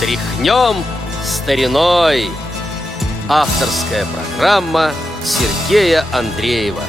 Тряхнем стариной Авторская программа Сергея Андреева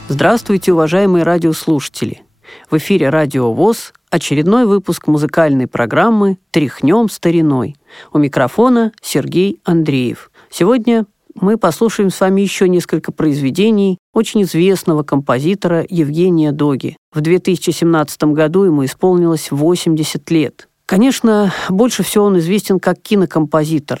Здравствуйте, уважаемые радиослушатели! В эфире «Радио ВОЗ» очередной выпуск музыкальной программы «Тряхнем стариной». У микрофона Сергей Андреев. Сегодня мы послушаем с вами еще несколько произведений очень известного композитора Евгения Доги. В 2017 году ему исполнилось 80 лет. Конечно, больше всего он известен как кинокомпозитор.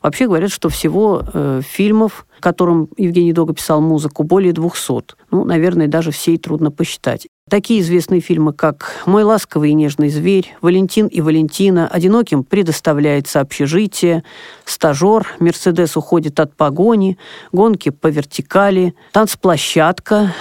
Вообще говорят, что всего э, фильмов, которым Евгений Дога писал музыку, более 200. Ну, наверное, даже всей трудно посчитать. Такие известные фильмы, как «Мой ласковый и нежный зверь», «Валентин и Валентина», «Одиноким предоставляется общежитие», «Стажер», «Мерседес уходит от погони», «Гонки по вертикали», «Танцплощадка»,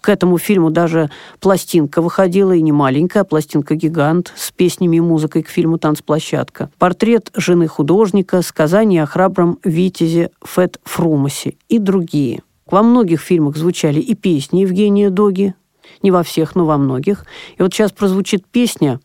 к этому фильму даже пластинка выходила, и не маленькая, а пластинка «Гигант» с песнями и музыкой к фильму «Танцплощадка». Портрет жены художника, сказание о храбром витязе Фет Фрумасе и другие. Во многих фильмах звучали и песни Евгения Доги, не во всех, но во многих. И вот сейчас прозвучит песня,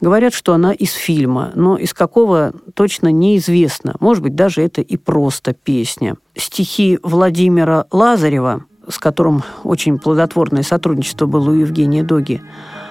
говорят, что она из фильма, но из какого точно неизвестно. Может быть, даже это и просто песня. Стихи Владимира Лазарева с которым очень плодотворное сотрудничество было у Евгения Доги,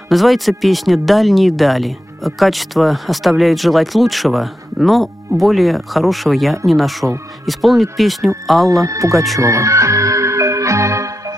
называется песня «Дальние дали». Качество оставляет желать лучшего, но более хорошего я не нашел. Исполнит песню Алла Пугачева.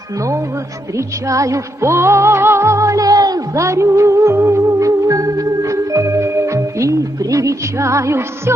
Снова встречаю в поле зарю И привечаю все,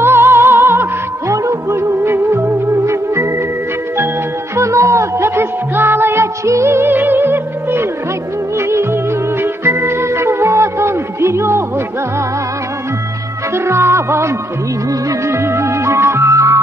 травам приник,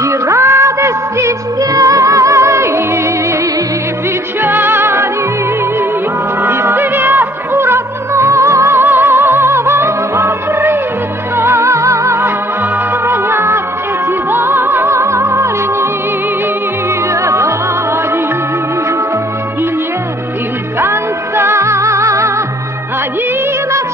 и радости все,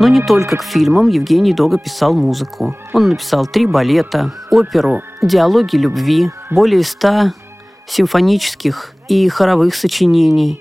Но не только к фильмам Евгений Дога писал музыку. Он написал три балета, оперу «Диалоги любви», более ста симфонических и хоровых сочинений,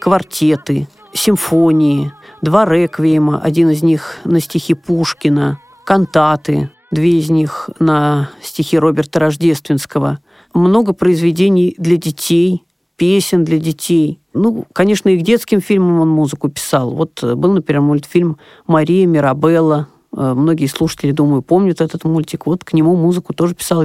квартеты, симфонии, два реквиема, один из них на стихи Пушкина, кантаты, две из них на стихи Роберта Рождественского, много произведений для детей, песен для детей – ну, конечно, и к детским фильмам он музыку писал. Вот э, был, например, мультфильм «Мария Мирабелла». Э, многие слушатели, думаю, помнят этот мультик. Вот к нему музыку тоже писал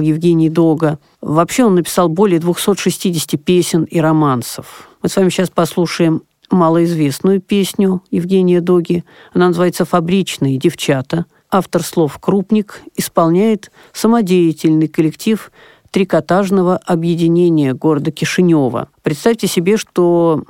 Евгений Дога. Вообще он написал более 260 песен и романсов. Мы с вами сейчас послушаем малоизвестную песню Евгения Доги. Она называется «Фабричные девчата». Автор слов «Крупник» исполняет самодеятельный коллектив трикотажного объединения города Кишинева. Представьте себе, что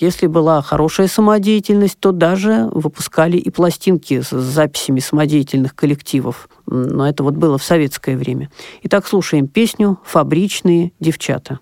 если была хорошая самодеятельность, то даже выпускали и пластинки с записями самодеятельных коллективов. Но это вот было в советское время. Итак, слушаем песню «Фабричные девчата».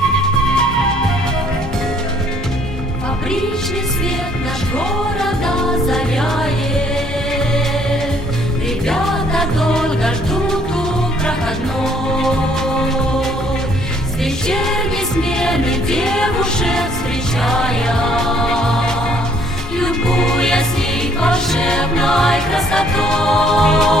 Красотой.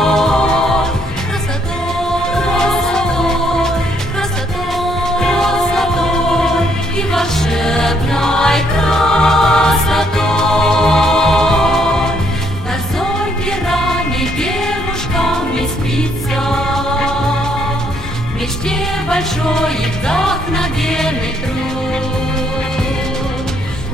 Красотой, красотой, и волшебной красотой.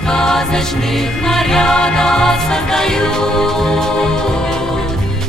Сказочных нарядах создают.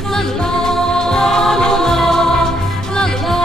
Ла-ла, ла-ла, ла-ла,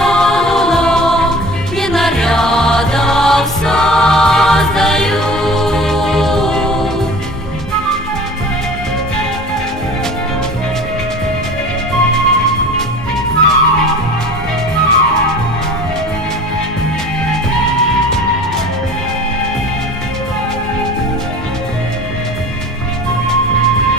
ла-ла, и нарядов создают.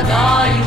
Слагают.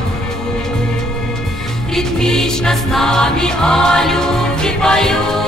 Ритмично с нами о любви поют.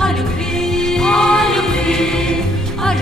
О любви, о любви, о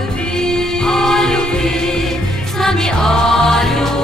любви, с нами о любви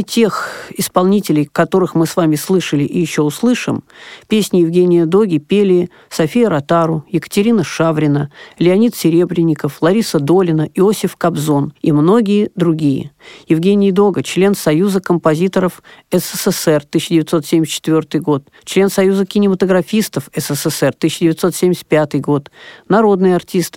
Кроме тех исполнителей, которых мы с вами слышали и еще услышим, песни Евгения Доги пели София Ротару, Екатерина Шаврина, Леонид Серебренников, Лариса Долина, Иосиф Кобзон и многие другие. Евгений Дога – член Союза композиторов СССР 1974 год, член Союза кинематографистов СССР 1975 год, народный артист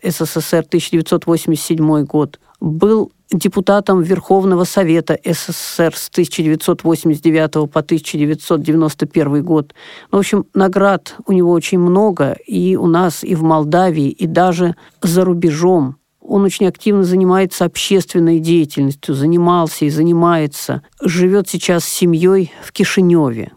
СССР 1987 год, был депутатом Верховного Совета СССР с 1989 по 1991 год. Ну, в общем, наград у него очень много и у нас, и в Молдавии, и даже за рубежом. Он очень активно занимается общественной деятельностью, занимался и занимается. Живет сейчас с семьей в Кишиневе.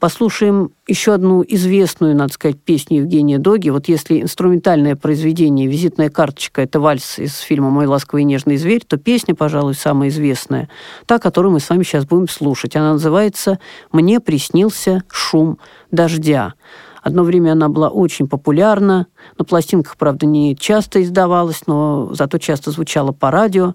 Послушаем еще одну известную, надо сказать, песню Евгения Доги. Вот если инструментальное произведение, визитная карточка – это вальс из фильма «Мой ласковый и нежный зверь», то песня, пожалуй, самая известная, та, которую мы с вами сейчас будем слушать. Она называется «Мне приснился шум дождя». Одно время она была очень популярна. На пластинках, правда, не часто издавалась, но зато часто звучала по радио.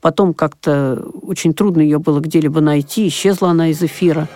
Потом как-то очень трудно ее было где-либо найти, исчезла она из эфира.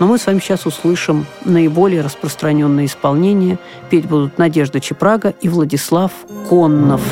Но мы с вами сейчас услышим наиболее распространенное исполнение. Петь будут Надежда Чепрага и Владислав Коннов.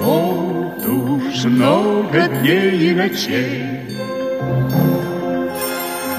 Вот уж много дней и ночей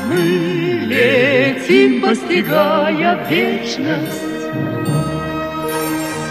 Мы летим, постигая вечность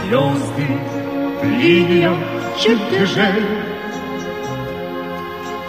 Звезды линиям чертежей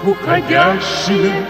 Уходящие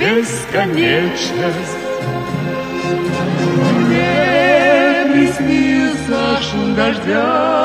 бесконечность. Мне приснился шум дождя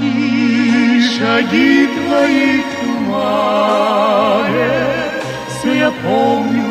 И шаги твои в тумане. Все я помню,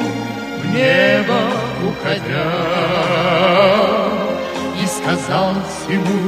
в небо уходя. И сказал всему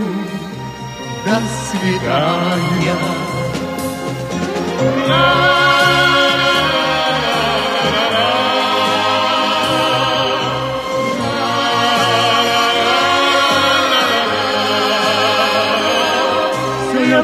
до свидания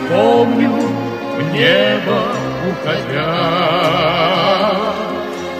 помню, в небо уходя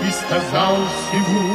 И сказал всему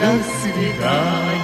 до свидания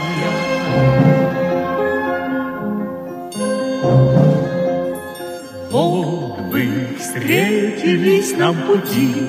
Вот бы встретились нам пути.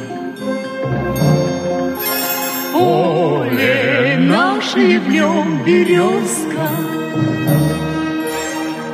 Поле наше в нем березка.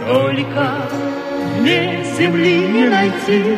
Только мне земли не найти.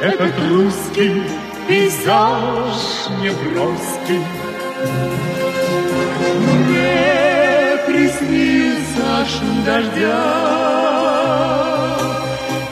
Этот русский пейзаж неброский Мне приснился шум дождя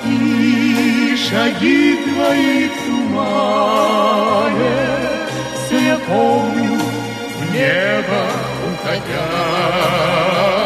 И шаги твои тумане, Все я помню, в небо уходя,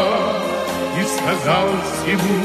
сказал всему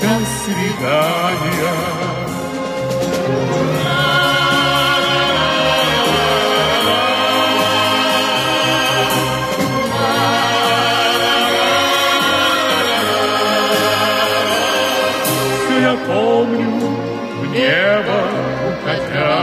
до свидания. Я помню, в небо уходя,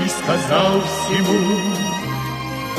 И сказал всему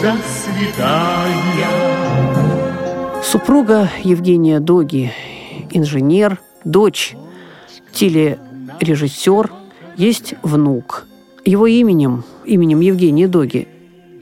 до свидания. Супруга Евгения Доги – инженер, дочь – телережиссер, есть внук. Его именем, именем Евгения Доги,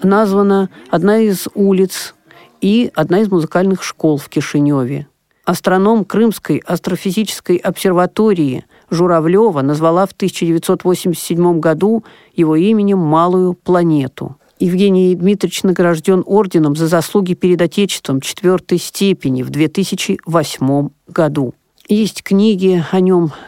названа одна из улиц и одна из музыкальных школ в Кишиневе. Астроном Крымской астрофизической обсерватории Журавлева назвала в 1987 году его именем «Малую планету». Евгений Дмитриевич награжден орденом за заслуги перед Отечеством четвертой степени в 2008 году. Есть книги о нем,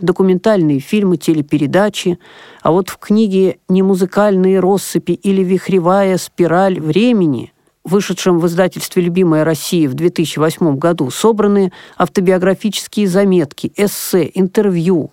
документальные фильмы, телепередачи, а вот в книге «Немузыкальные россыпи» или «Вихревая спираль времени», вышедшем в издательстве «Любимая Россия» в 2008 году, собраны автобиографические заметки, эссе, интервью,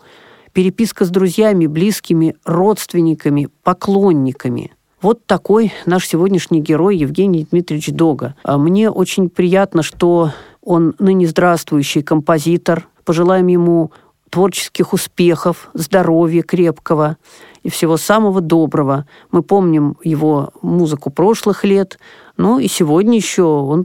переписка с друзьями, близкими, родственниками, поклонниками – вот такой наш сегодняшний герой Евгений Дмитриевич Дога. А Мне очень приятно, что он ныне здравствующий композитор. Пожелаем ему творческих успехов, здоровья крепкого и всего самого доброго. Мы помним его музыку прошлых лет, но и сегодня еще он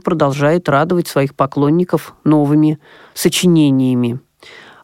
продолжает радовать своих поклонников новыми сочинениями.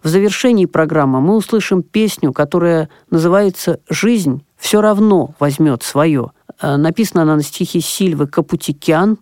В завершении программы мы услышим песню, которая называется «Жизнь все равно возьмет свое». Э, Написана она на стихи Сильвы Капутикян,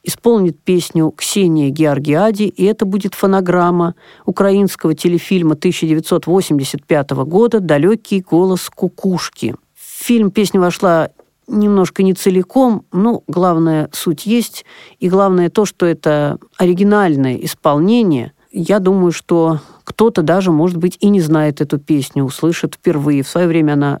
исполнит песню Ксения Георгиади, и это будет фонограмма украинского телефильма 1985 года «Далекий голос кукушки». В фильм песня вошла немножко не целиком, но главная суть есть, и главное то, что это оригинальное исполнение. Я думаю, что кто-то даже, может быть, и не знает эту песню, услышит впервые. В свое время она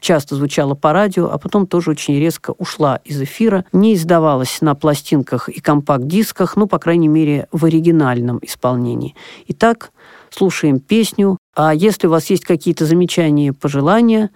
часто звучала по радио, а потом тоже очень резко ушла из эфира. Не издавалась на пластинках и компакт-дисках, ну, по крайней мере, в оригинальном исполнении. Итак, слушаем песню. А если у вас есть какие-то замечания, пожелания,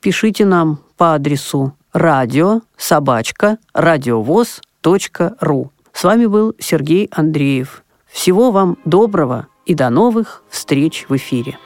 пишите нам по адресу радио собачка радиовоз.ру. С вами был Сергей Андреев. Всего вам доброго и до новых встреч в эфире.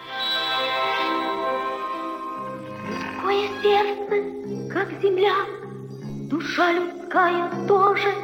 Людское сердце, как земля, душа людская тоже.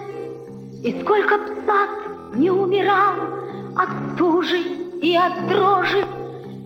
И сколько б сад не умирал от стужи и от дрожи,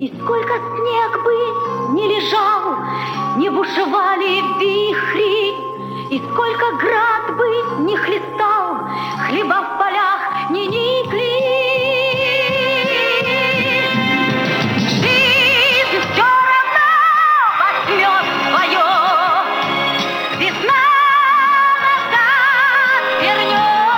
И сколько снег бы не лежал, не бушевали вихри, И сколько град бы не хлестал, хлеба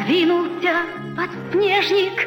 продвинулся подснежник,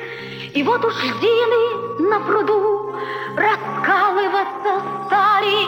И вот уж льдины на пруду раскалываться стали,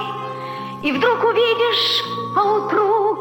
И вдруг увидишь поутру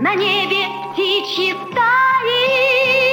на небе птичьи стаи.